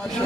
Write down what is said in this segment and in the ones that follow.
الحين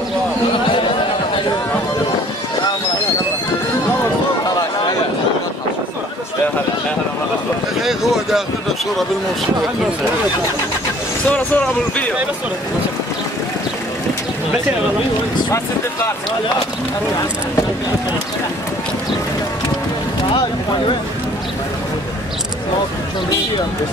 هو داخل صورة بالموصول صورة صورة ابو الفيديو بس صورة بس ما سد البارت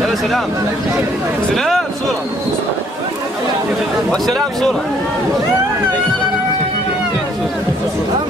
يلا سلام سلام صورة والسلام صورة.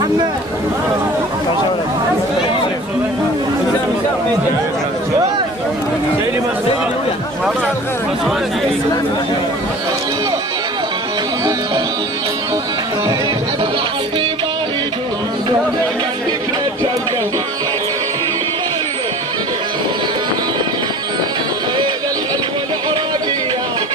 حمي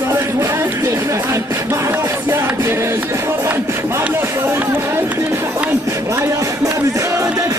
ما نصرت وانت المحن معرفش يا جيش الوطن ما نصرت وانت المحن راياتنا بزودة علن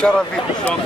شرف فيكم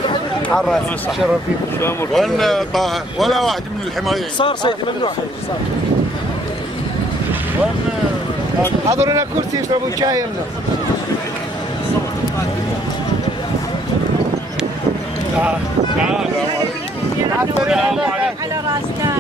عرس شرف فيكم ولا طه ولا واحد من الحمايين صار شيء ممنوع حضر لنا كرسي يشربوا شاي لنا على راسنا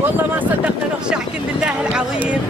والله ما صدقنا نخشعكم بالله العظيم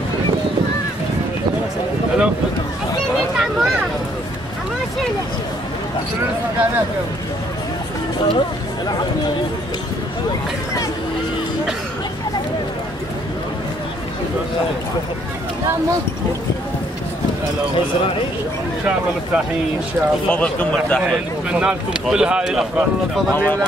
إن شاء الله مرتاحين. إن شاء الله. تفضلكم مرتاحين. نتمنى لكم كل هذه الافراح بفضل الله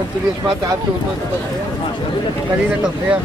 أنتم ليش ما تعبتوا تضحيات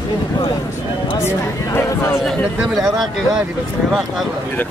إحنا الدم العراقي غالي بس العراق اغلى إيدك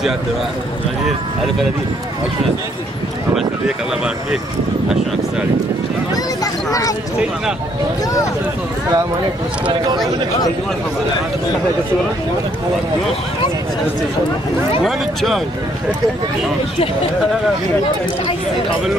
سيادة هذا بلدي. الله يخليك الله يبارك فيك. عشانك سالي. سيدنا السلام عليكم. وين الشاي؟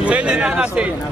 سيدنا انا سيدنا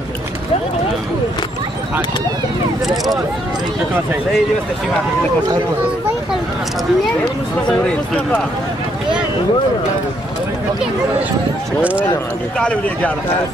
تعالوا لي قاعد فراس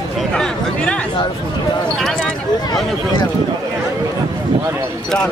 تعال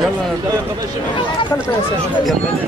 يلا يلا يلا يلا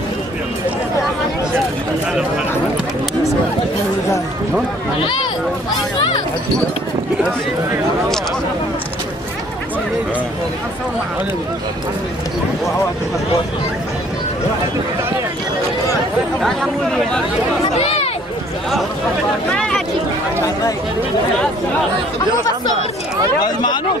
معلوم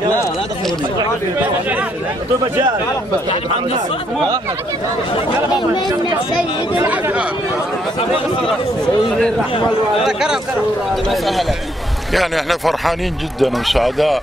لا لا تصورني يعني إحنا فرحانين جدا وسعداء.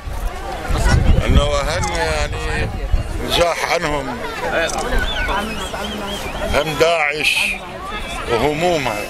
إنه اهلنا يعني نزاح عنهم. هم داعش وهمومها.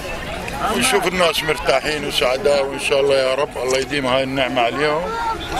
ونشوف الناس مرتاحين وسعداء وإن شاء الله يا رب الله يديم هاي النعمة عليهم.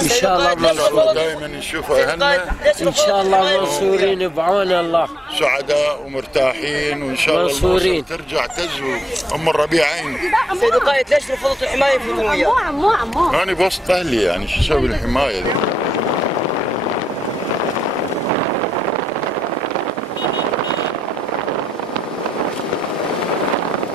إن شاء الله إن شاء الله دائما نشوف اهلنا إن شاء الله منصورين بعون الله. سعداء ومرتاحين وإن شاء الله منصورين. ترجع تزهو. ام الربيعين. سيد القائد ليش رفضت الحماية في الهويه؟ مو عمو عمو أنا بوسط أهلي يعني شو أسوي الحمايه ذي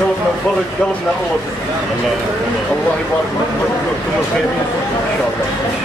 قلبنا فرج قلبنا الله الله يبارك فيكم الخيرين ان شاء الله عليكم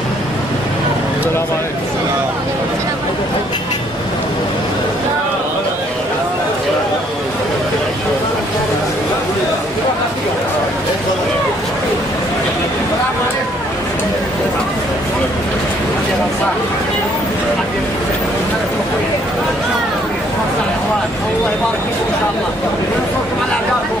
الله يبارك فيكم ان شاء الله وينصركم على اعدائكم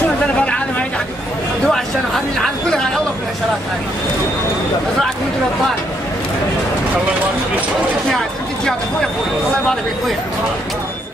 شنو في العالم هاي دواء الشنو هذه العالم كلها الله في الحشرات هاي مزرعه مثل الطالب الله يبارك فيك. انت جهاد انت جهاد أخوي أخوي الله يبارك فيك. أخوي